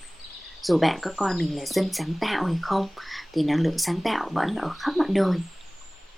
Dù bạn có coi mình là dân sáng tạo hay không, thì năng lượng sáng tạo vẫn ở khắp mọi nơi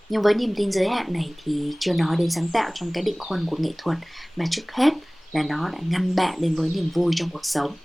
nhưng với niềm tin giới hạn này thì chưa nói đến sáng tạo trong cái định khuôn của nghệ thuật mà trước hết là nó đã ngăn bạn đến với niềm vui trong cuộc sống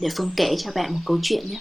để Phương kể cho bạn một câu chuyện nhé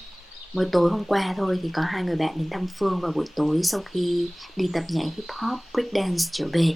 Mới tối hôm qua thôi thì có hai người bạn đến thăm Phương vào buổi tối sau khi đi tập nhảy hip hop breakdance trở về.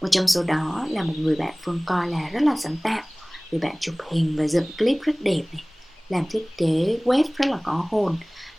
Một trong số đó là một người bạn Phương coi là rất là sáng tạo vì bạn chụp hình và dựng clip rất đẹp này, làm thiết kế web rất là có hồn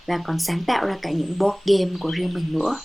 và còn sáng tạo ra cả những board game của riêng mình nữa.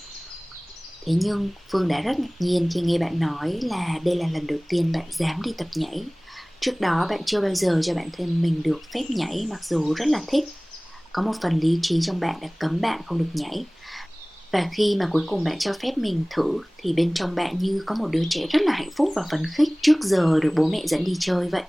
Thế nhưng Phương đã rất ngạc nhiên khi nghe bạn nói là đây là lần đầu tiên bạn dám đi tập nhảy Trước đó bạn chưa bao giờ cho bản thân mình được phép nhảy mặc dù rất là thích. Có một phần lý trí trong bạn đã cấm bạn không được nhảy. Và khi mà cuối cùng bạn cho phép mình thử thì bên trong bạn như có một đứa trẻ rất là hạnh phúc và phấn khích trước giờ được bố mẹ dẫn đi chơi vậy.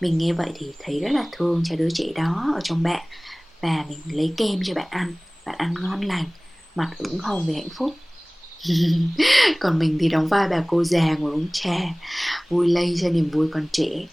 Mình nghe vậy thì thấy rất là thương cho đứa trẻ đó ở trong bạn và mình lấy kem cho bạn ăn. Bạn ăn ngon lành, mặt ửng hồng về hạnh phúc. còn mình thì đóng vai bà cô già ngồi uống trà, vui lây cho niềm vui còn trẻ.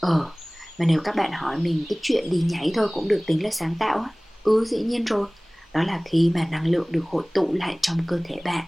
Ờ mà nếu các bạn hỏi mình cái chuyện đi nhảy thôi cũng được tính là sáng tạo á. Ừ dĩ nhiên rồi. Đó là khi mà năng lượng được hội tụ lại trong cơ thể bạn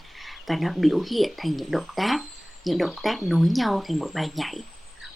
và nó biểu hiện thành những động tác, những động tác nối nhau thành một bài nhảy.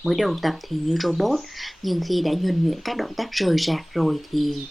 Mới đầu tập thì như robot, nhưng khi đã nhuần nhuyễn các động tác rời rạc rồi thì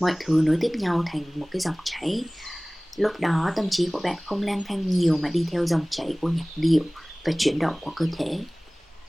mọi thứ nối tiếp nhau thành một cái dòng chảy. Lúc đó tâm trí của bạn không lang thang nhiều mà đi theo dòng chảy của nhạc điệu và chuyển động của cơ thể.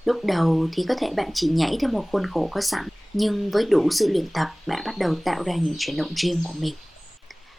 Lúc đầu thì có thể bạn chỉ nhảy theo một khuôn khổ có sẵn, nhưng với đủ sự luyện tập, bạn bắt đầu tạo ra những chuyển động riêng của mình.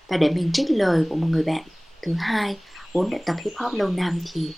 Và để mình trích lời của một người bạn thứ hai vốn đã tập hip hop lâu năm thì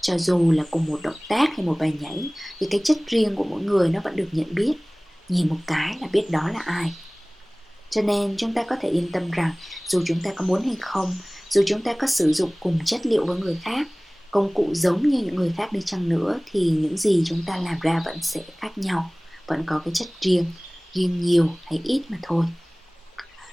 cho dù là cùng một động tác hay một bài nhảy thì cái chất riêng của mỗi người nó vẫn được nhận biết nhìn một cái là biết đó là ai cho nên chúng ta có thể yên tâm rằng dù chúng ta có muốn hay không, dù chúng ta có sử dụng cùng chất liệu với người khác, công cụ giống như những người khác đi chăng nữa thì những gì chúng ta làm ra vẫn sẽ khác nhau, vẫn có cái chất riêng, riêng nhiều hay ít mà thôi.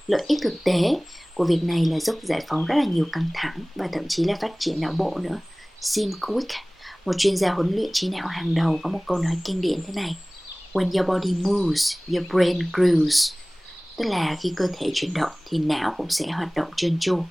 Lợi ích thực tế của việc này là giúp giải phóng rất là nhiều căng thẳng và thậm chí là phát triển não bộ nữa. Sim Quick, một chuyên gia huấn luyện trí não hàng đầu có một câu nói kinh điển thế này. When your body moves, your brain grows. Tức là khi cơ thể chuyển động thì não cũng sẽ hoạt động trơn tru.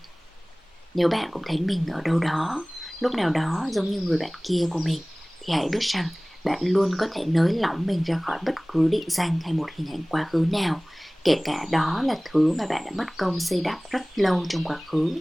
Nếu bạn cũng thấy mình ở đâu đó, lúc nào đó giống như người bạn kia của mình, thì hãy biết rằng bạn luôn có thể nới lỏng mình ra khỏi bất cứ định danh hay một hình ảnh quá khứ nào kể cả đó là thứ mà bạn đã mất công xây đắp rất lâu trong quá khứ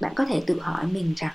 bạn có thể tự hỏi mình rằng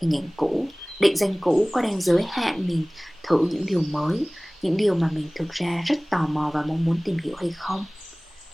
hình ảnh cũ định danh cũ có đang giới hạn mình thử những điều mới những điều mà mình thực ra rất tò mò và mong muốn tìm hiểu hay không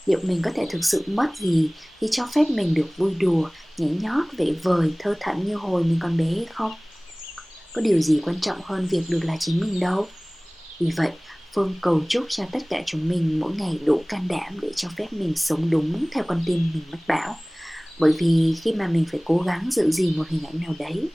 liệu mình có thể thực sự mất gì khi cho phép mình được vui đùa, nhảy nhót vẽ vời, thơ thẩn như hồi mình còn bé hay không? Có điều gì quan trọng hơn việc được là chính mình đâu? Vì vậy, phương cầu chúc cho tất cả chúng mình mỗi ngày đủ can đảm để cho phép mình sống đúng theo con tim mình mách bảo. Bởi vì khi mà mình phải cố gắng giữ gìn một hình ảnh nào đấy,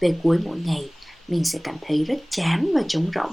về cuối mỗi ngày, mình sẽ cảm thấy rất chán và trống rỗng.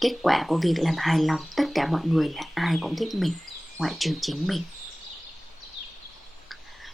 Kết quả của việc làm hài lòng tất cả mọi người là ai cũng thích mình ngoại trừ chính mình.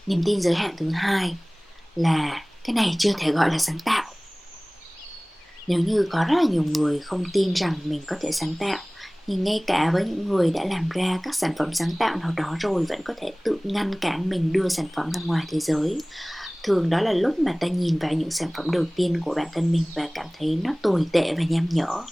Niềm tin giới hạn thứ hai là cái này chưa thể gọi là sáng tạo. Nếu như có rất là nhiều người không tin rằng mình có thể sáng tạo thì ngay cả với những người đã làm ra các sản phẩm sáng tạo nào đó rồi vẫn có thể tự ngăn cản mình đưa sản phẩm ra ngoài thế giới, thường đó là lúc mà ta nhìn vào những sản phẩm đầu tiên của bản thân mình và cảm thấy nó tồi tệ và nham nhở,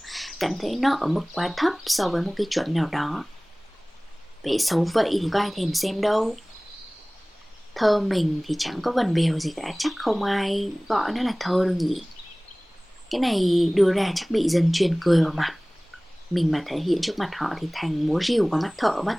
cảm thấy nó ở mức quá thấp so với một cái chuẩn nào đó vẽ xấu vậy thì có ai thèm xem đâu. Thơ mình thì chẳng có vần bèo gì cả, chắc không ai gọi nó là thơ đâu nhỉ. Cái này đưa ra chắc bị dân chuyên cười vào mặt. Mình mà thể hiện trước mặt họ thì thành múa rìu qua mắt thợ mất.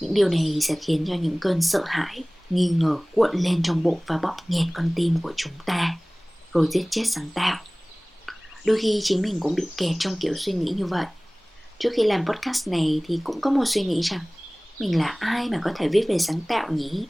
Những điều này sẽ khiến cho những cơn sợ hãi, nghi ngờ cuộn lên trong bụng và bóp nghẹt con tim của chúng ta, rồi giết chết sáng tạo. Đôi khi chính mình cũng bị kẹt trong kiểu suy nghĩ như vậy trước khi làm podcast này thì cũng có một suy nghĩ rằng mình là ai mà có thể viết về sáng tạo nhỉ?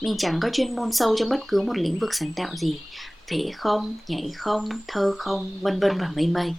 Mình chẳng có chuyên môn sâu trong bất cứ một lĩnh vực sáng tạo gì, vẽ không, nhảy không, thơ không, vân vân và mây mây.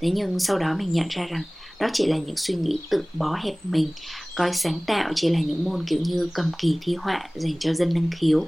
Thế nhưng sau đó mình nhận ra rằng đó chỉ là những suy nghĩ tự bó hẹp mình, coi sáng tạo chỉ là những môn kiểu như cầm kỳ thi họa dành cho dân năng khiếu.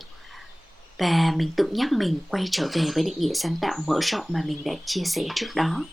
Và mình tự nhắc mình quay trở về với định nghĩa sáng tạo mở rộng mà mình đã chia sẻ trước đó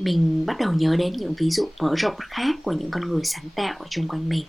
mình bắt đầu nhớ đến những ví dụ mở rộng khác của những con người sáng tạo ở chung quanh mình.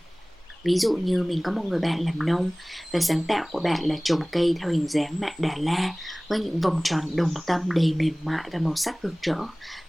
Ví dụ như mình có một người bạn làm nông và sáng tạo của bạn là trồng cây theo hình dáng mạ đà la với những vòng tròn đồng tâm đầy mềm mại và màu sắc rực rỡ.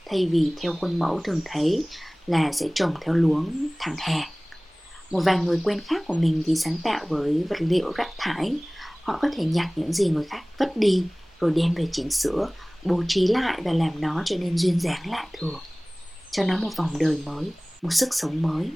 Thay vì theo khuôn mẫu thường thấy là sẽ trồng theo luống thẳng hàng một vài người quen khác của mình thì sáng tạo với vật liệu rác thải. Họ có thể nhặt những gì người khác vứt đi rồi đem về chỉnh sửa bố trí lại và làm nó trở nên duyên dáng lạ thường, cho nó một vòng đời mới, một sức sống mới.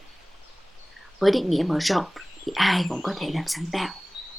Với định nghĩa mở rộng thì ai cũng có thể làm sáng tạo,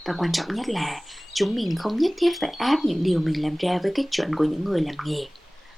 và quan trọng nhất là chúng mình không nhất thiết phải áp những điều mình làm ra với cái chuẩn của những người làm nghề.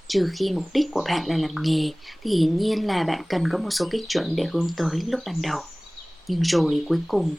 Trừ khi mục đích của bạn là làm nghề, thì hiển nhiên là bạn cần có một số cái chuẩn để hướng tới lúc ban đầu. Nhưng rồi cuối cùng,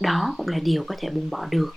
đó cũng là điều có thể buông bỏ được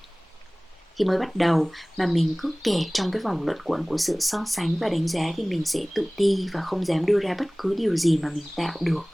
khi mới bắt đầu. Mà mình cứ kẹt trong cái vòng luận quẩn của sự so sánh và đánh giá thì mình sẽ tự ti và không dám đưa ra bất cứ điều gì mà mình tạo được.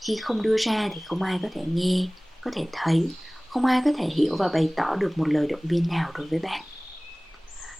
Khi không đưa ra thì không ai có thể nghe, có thể thấy, không ai có thể hiểu và bày tỏ được một lời động viên nào đối với bạn.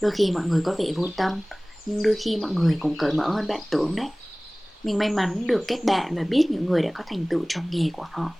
Đôi khi mọi người có vẻ vô tâm, nhưng đôi khi mọi người cũng cởi mở hơn bạn tưởng đấy. Mình may mắn được kết bạn và biết những người đã có thành tựu trong nghề của họ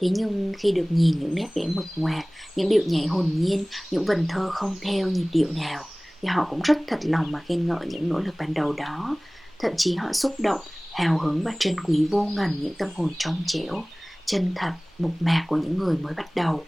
thế nhưng khi được nhìn những nét vẽ mực ngoạc, những điệu nhảy hồn nhiên, những vần thơ không theo nhịp điệu nào, thì họ cũng rất thật lòng mà khen ngợi những nỗ lực ban đầu đó. Thậm chí họ xúc động, hào hứng và trân quý vô ngần những tâm hồn trong trẻo, chân thật mục mạc của những người mới bắt đầu.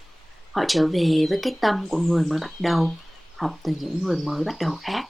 Họ trở về với cái tâm của người mới bắt đầu, học từ những người mới bắt đầu khác.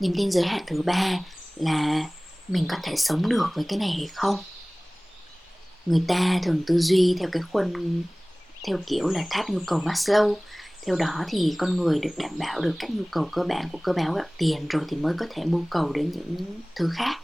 Niềm tin giới hạn thứ ba là mình có thể sống được với cái này hay không? Người ta thường tư duy theo cái khuôn, theo kiểu là tháp nhu cầu Maslow. Theo đó thì con người được đảm bảo được các nhu cầu cơ bản của cơ báo gạo tiền rồi thì mới có thể mưu cầu đến những thứ khác.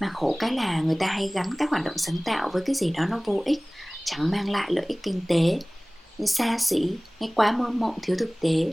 Mà khổ cái là người ta hay gắn các hoạt động sáng tạo với cái gì đó nó vô ích, chẳng mang lại lợi ích kinh tế. Như xa xỉ hay quá mơ mộng thiếu thực tế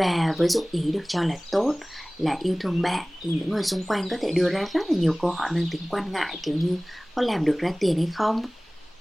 và với dụng ý được cho là tốt, là yêu thương bạn, thì những người xung quanh có thể đưa ra rất là nhiều câu hỏi mang tính quan ngại, kiểu như có làm được ra tiền hay không?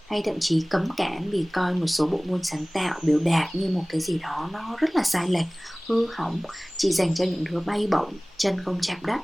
Hay thậm chí cấm cản vì coi một số bộ môn sáng tạo biểu đạt như một cái gì đó nó rất là sai lệch, hư hỏng, chỉ dành cho những đứa bay bổng, chân không chạm đất.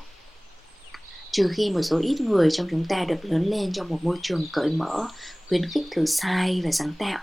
Trừ khi một số ít người trong chúng ta được lớn lên trong một môi trường cởi mở, khuyến khích thử sai và sáng tạo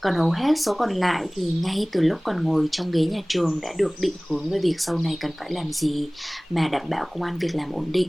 còn hầu hết số còn lại thì ngay từ lúc còn ngồi trong ghế nhà trường đã được định hướng về việc sau này cần phải làm gì mà đảm bảo công an việc làm ổn định.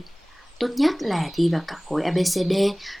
Tốt nhất là thi vào các khối ABCD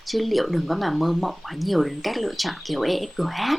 chứ liệu đừng có mà mơ mộng quá nhiều đến các lựa chọn kiểu EFGH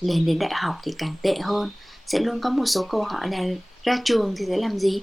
lên đến đại học thì càng tệ hơn, sẽ luôn có một số câu hỏi là ra trường thì sẽ làm gì?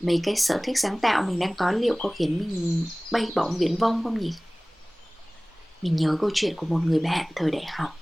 Mấy cái sở thích sáng tạo mình đang có liệu có khiến mình bay bổng viễn vông không nhỉ? Mình nhớ câu chuyện của một người bạn thời đại học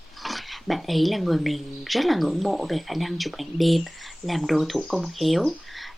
bạn ấy là người mình rất là ngưỡng mộ về khả năng chụp ảnh đẹp, làm đồ thủ công khéo.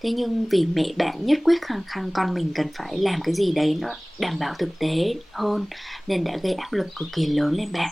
Thế nhưng vì mẹ bạn nhất quyết khăng khăng con mình cần phải làm cái gì đấy nó đảm bảo thực tế hơn, nên đã gây áp lực cực kỳ lớn lên bạn.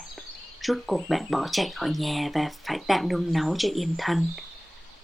Rút cuộc bạn bỏ chạy khỏi nhà và phải tạm nương nấu cho yên thân.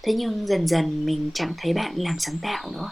Thế nhưng dần dần mình chẳng thấy bạn làm sáng tạo nữa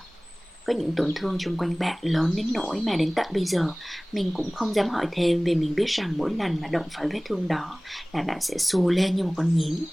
có những tổn thương chung quanh bạn lớn đến nỗi mà đến tận bây giờ. Mình cũng không dám hỏi thêm vì mình biết rằng mỗi lần mà động phải vết thương đó là bạn sẽ xù lên như một con nhím,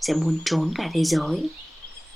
sẽ muốn trốn cả thế giới.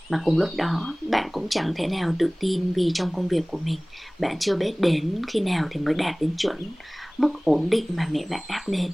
Mà cùng lúc đó, bạn cũng chẳng thể nào tự tin vì trong công việc của mình, bạn chưa biết đến khi nào thì mới đạt đến chuẩn mức ổn định mà mẹ bạn áp lên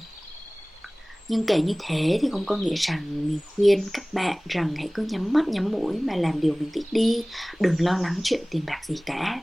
nhưng kể như thế thì không có nghĩa rằng mình khuyên các bạn rằng hãy cứ nhắm mắt, nhắm mũi mà làm điều mình thích đi. Đừng lo lắng chuyện tiền bạc gì cả.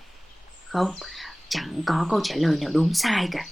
Không, chẳng có câu trả lời nào đúng sai cả.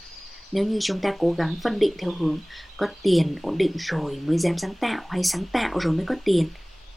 Nếu như chúng ta cố gắng phân định theo hướng có tiền ổn định rồi mới dám sáng tạo hay sáng tạo rồi mới có tiền,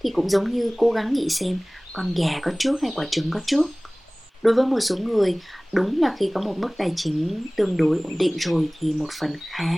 thì cũng giống như cố gắng nghĩ xem con gà có trước hay quả trứng có trước. Đối với một số người, đúng là khi có một mức tài chính tương đối ổn định rồi thì một phần khá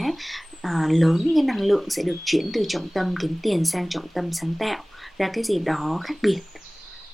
à, lớn cái năng lượng sẽ được chuyển từ trọng tâm kiếm tiền sang trọng tâm sáng tạo ra cái gì đó khác biệt.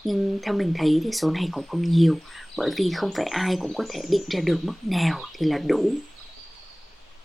Nhưng theo mình thấy thì số này cũng không nhiều bởi vì không phải ai cũng có thể định ra được mức nào thì là đủ.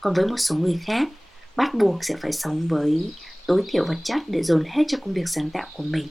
Còn với một số người khác bắt buộc sẽ phải sống với tối thiểu vật chất để dồn hết cho công việc sáng tạo của mình.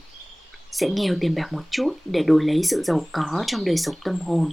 Sẽ nghèo tiền bạc một chút để đổi lấy sự giàu có trong đời sống tâm hồn.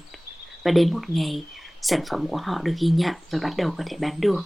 Và đến một ngày sản phẩm của họ được ghi nhận và bắt đầu có thể bán được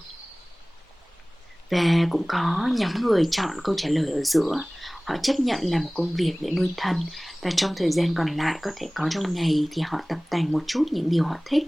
và cũng có nhóm người chọn câu trả lời ở giữa. Họ chấp nhận làm một công việc để nuôi thân và trong thời gian còn lại có thể có trong ngày thì họ tập tành một chút những điều họ thích.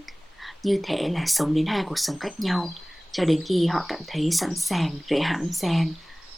Như thể là sống đến hai cuộc sống cách nhau, cho đến khi họ cảm thấy sẵn sàng, rẽ hẳn sang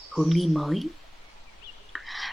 hướng đi mới.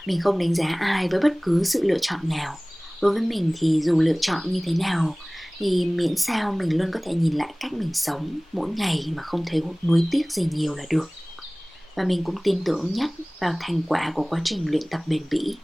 Mình không đánh giá ai với bất cứ sự lựa chọn nào. Đối với mình thì dù lựa chọn như thế nào thì miễn sao mình luôn có thể nhìn lại cách mình sống mỗi ngày mà không thấy nuối tiếc gì nhiều là được. Và mình cũng tin tưởng nhất vào thành quả của quá trình luyện tập bền bỉ.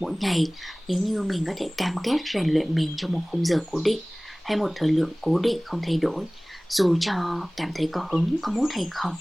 Mỗi ngày, nếu như mình có thể cam kết rèn luyện mình trong một khung giờ cố định hay một thời lượng cố định không thay đổi, dù cho cảm thấy có hứng, có mút hay không,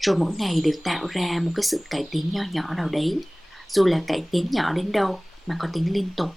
rồi mỗi ngày đều tạo ra một cái sự cải tiến nho nhỏ nào đấy. Dù là cải tiến nhỏ đến đâu mà có tính liên tục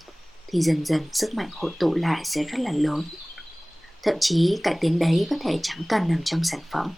thì dần dần sức mạnh hội tụ lại sẽ rất là lớn. Thậm chí cải tiến đấy có thể chẳng cần nằm trong sản phẩm.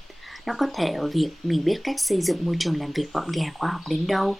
Nó có thể ở việc mình biết cách xây dựng môi trường làm việc gọn gàng, khoa học đến đâu,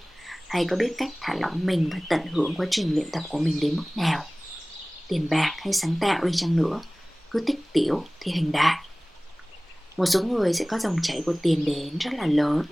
hay có biết cách thả lỏng mình và tận hưởng quá trình luyện tập của mình đến mức nào. Tiền bạc hay sáng tạo đi chăng nữa, cứ tích tiểu thì hình đại. Một số người sẽ có dòng chảy của tiền đến rất là lớn.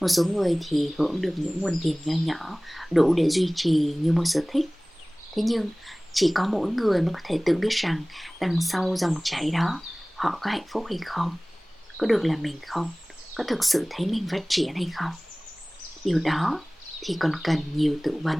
Một số người thì hưởng được những nguồn tiền nho nhỏ đủ để duy trì như một sở thích thế nhưng, chỉ có mỗi người mới có thể tự biết rằng đằng sau dòng chảy đó, họ có hạnh phúc hay không? Có được là mình không? Có thực sự thấy mình phát triển hay không? Điều đó thì còn cần nhiều tự vấn.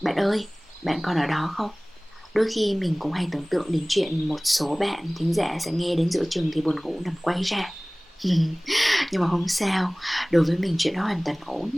Bạn ơi, bạn còn ở đó không? Đôi khi mình cũng hay tưởng tượng đến chuyện một số bạn thính giả sẽ nghe đến giữa chừng thì buồn ngủ nằm quay ra. Nhưng mà không sao, đối với mình chuyện đó hoàn toàn ổn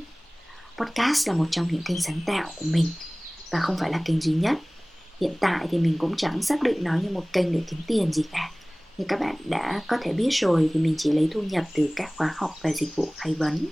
podcast là một trong những kênh sáng tạo của mình và không phải là kênh duy nhất. Hiện tại thì mình cũng chẳng xác định nó như một kênh để kiếm tiền gì cả. Như các bạn đã có thể biết rồi thì mình chỉ lấy thu nhập từ các khóa học và dịch vụ khai vấn.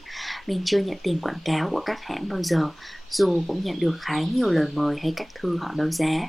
Mình chưa nhận tiền quảng cáo của các hãng bao giờ, dù cũng nhận được khá nhiều lời mời hay các thư họ đấu giá.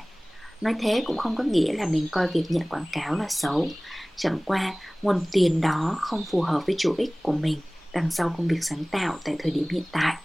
Nói thế cũng không có nghĩa là mình coi việc nhận quảng cáo là xấu. Chẳng qua, nguồn tiền đó không phù hợp với chủ ích của mình đằng sau công việc sáng tạo tại thời điểm hiện tại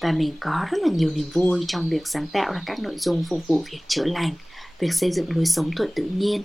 và mình có rất là nhiều niềm vui trong việc sáng tạo ra các nội dung phục vụ việc chữa lành việc xây dựng lối sống thuận tự nhiên.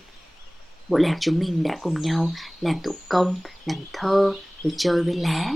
Bộ lạc chúng mình đã cùng nhau làm thủ công, làm thơ, rồi chơi với lá.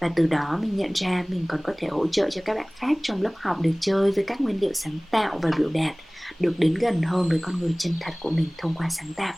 Và từ đó mình nhận ra mình còn có thể hỗ trợ cho các bạn khác trong lớp học được chơi với các nguyên liệu sáng tạo và biểu đạt được đến gần hơn với con người chân thật của mình thông qua sáng tạo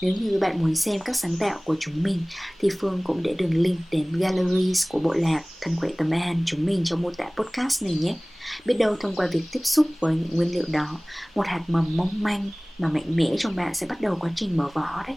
nếu như bạn muốn xem các sáng tạo của chúng mình thì Phương cũng để đường link đến galleries của bộ lạc Thân Quệ Tâm an chúng mình trong mô tả podcast này nhé. Biết đâu thông qua việc tiếp xúc với những nguyên liệu đó, một hạt mầm mong manh mà mạnh mẽ trong bạn sẽ bắt đầu quá trình mở vỏ đấy.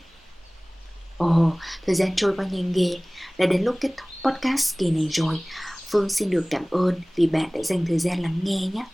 Ồ, thời gian trôi qua nhanh ghê, đã đến lúc kết thúc podcast kỳ này rồi. Phương xin được cảm ơn vì bạn đã dành thời gian lắng nghe nhé.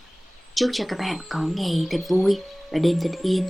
Chúc cho các bạn có ngày thật vui và đêm thật yên.